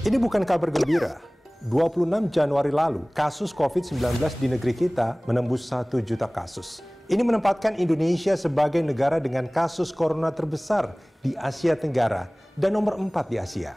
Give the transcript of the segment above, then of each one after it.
Ini bukan kabar gembira. 26 Januari lalu, kasus COVID-19 di negeri kita menembus 1 juta kasus. Ini menempatkan Indonesia sebagai negara dengan kasus corona terbesar di Asia Tenggara dan nomor 4 di Asia.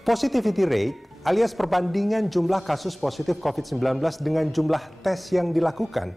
Positivity rate alias perbandingan jumlah kasus positif COVID-19 dengan jumlah tes yang dilakukan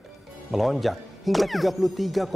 melonjak hingga 33,24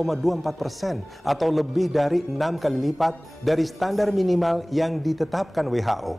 persen atau lebih dari enam kali lipat dari standar minimal yang ditetapkan WHO.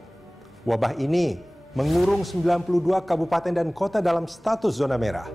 Wabah ini mengurung 92 kabupaten dan kota dalam status zona merah.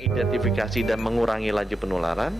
Mengidentifikasi dan mengurangi laju penularan,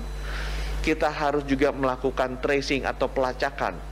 kita harus juga melakukan tracing atau pelacakan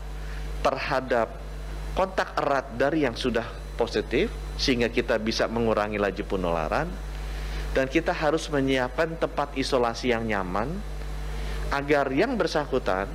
terhadap kontak erat dari yang sudah positif sehingga kita bisa mengurangi laju penularan dan kita harus menyiapkan tempat isolasi yang nyaman agar yang bersangkutan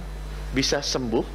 bisa sembuh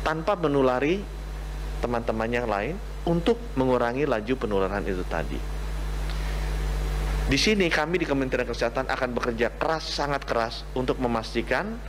tanpa menulari teman-teman yang lain untuk mengurangi laju penularan itu tadi. Di sini kami di Kementerian Kesehatan akan bekerja keras, sangat keras untuk memastikan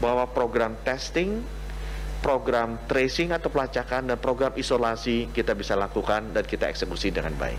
bahwa program testing, program tracing atau pelacakan dan program isolasi kita bisa lakukan dan kita eksekusi dengan baik.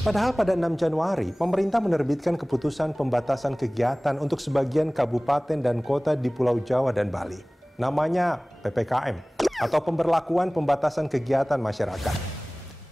Padahal pada 6 Januari, pemerintah menerbitkan keputusan pembatasan kegiatan untuk sebagian kabupaten dan kota di Pulau Jawa dan Bali. Namanya PPKM atau pemberlakuan pembatasan kegiatan masyarakat.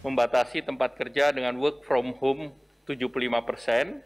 Membatasi tempat kerja dengan work from home 75 persen.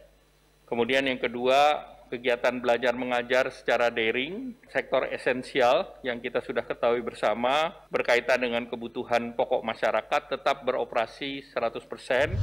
Kemudian yang kedua, kegiatan belajar mengajar secara daring, sektor esensial yang kita sudah ketahui bersama berkaitan dengan kebutuhan pokok masyarakat tetap beroperasi 100%.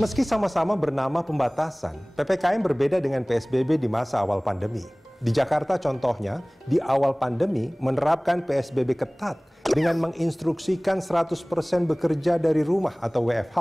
Meski sama-sama bernama pembatasan, PPKM berbeda dengan PSBB di masa awal pandemi. Di Jakarta contohnya, di awal pandemi menerapkan PSBB ketat dengan menginstruksikan 100% bekerja dari rumah atau WFH.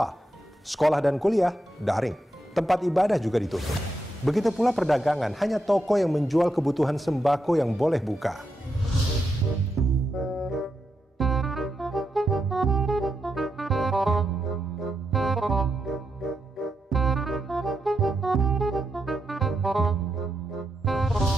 Sekolah dan kuliah daring. Tempat ibadah juga ditutup. Begitu pula perdagangan, hanya toko yang menjual kebutuhan sembako yang boleh buka.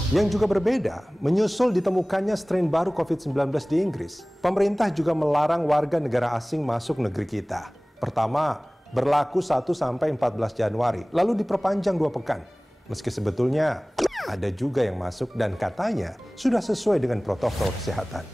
Yang juga berbeda, menyusul ditemukannya strain baru COVID-19 di Inggris, pemerintah juga melarang warga negara asing masuk negeri kita. Pertama, berlaku 1 sampai 14 Januari, lalu diperpanjang dua pekan. Meski sebetulnya ada juga yang masuk dan katanya sudah sesuai dengan protokol kesehatan.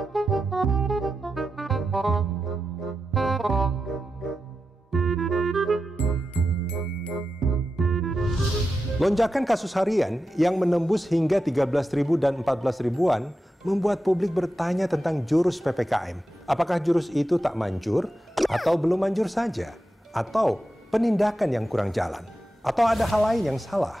Lonjakan kasus harian yang menembus hingga 13.000 dan 14 ribuan membuat publik bertanya tentang jurus PPKM. Apakah jurus itu tak manjur atau belum manjur saja? Atau penindakan yang kurang jalan? Atau ada hal lain yang salah?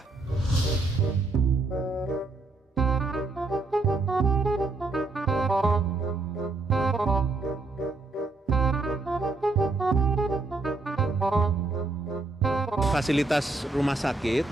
Fasilitas rumah sakit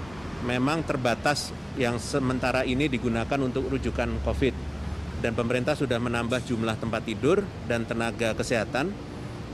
memang terbatas yang sementara ini digunakan untuk rujukan COVID. Dan pemerintah sudah menambah jumlah tempat tidur dan tenaga kesehatan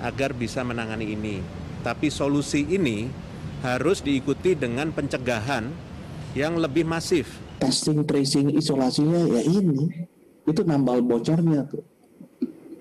agar bisa menangani ini. Tapi solusi ini harus diikuti dengan pencegahan yang lebih masif. Testing, tracing, isolasinya ya ini. Itu nambal bocornya.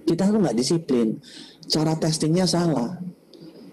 Kita tuh nggak disiplin. Cara testingnya salah.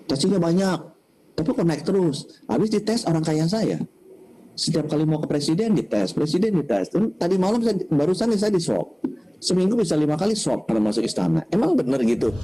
Testingnya banyak, tapi connect terus. Habis dites orang kaya saya setiap kali mau ke presiden dites, presiden dites. Tadi malam saya, barusan saya di swab. Seminggu bisa lima kali swab kalau masuk istana. Emang benar gitu?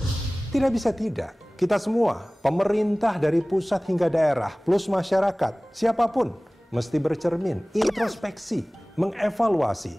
Tidak bisa tidak. Kita semua, pemerintah dari pusat hingga daerah, plus masyarakat, siapa pun, mesti bercermin, introspeksi, mengevaluasi.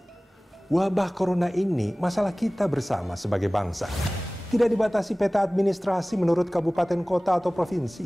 Wabah corona ini masalah kita bersama sebagai bangsa. Tidak dibatasi peta administrasi menurut kabupaten kota atau provinsi.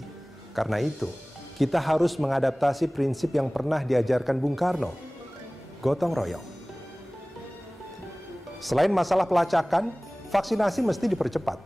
Karena itu, kita harus mengadaptasi prinsip yang pernah diajarkan Bung Karno, gotong royong. Selain masalah pelacakan, vaksinasi mesti dipercepat.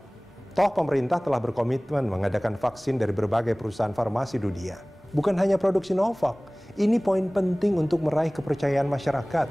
Toh pemerintah telah berkomitmen mengadakan vaksin dari berbagai perusahaan farmasi dunia. Bukan hanya produksi Sinovac, ini poin penting untuk meraih kepercayaan masyarakat.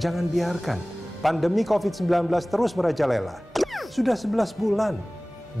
Jangan biarkan pandemi COVID-19 terus merajalela. Sudah 11 bulan,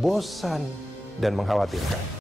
bosan dan mengkhawatirkan.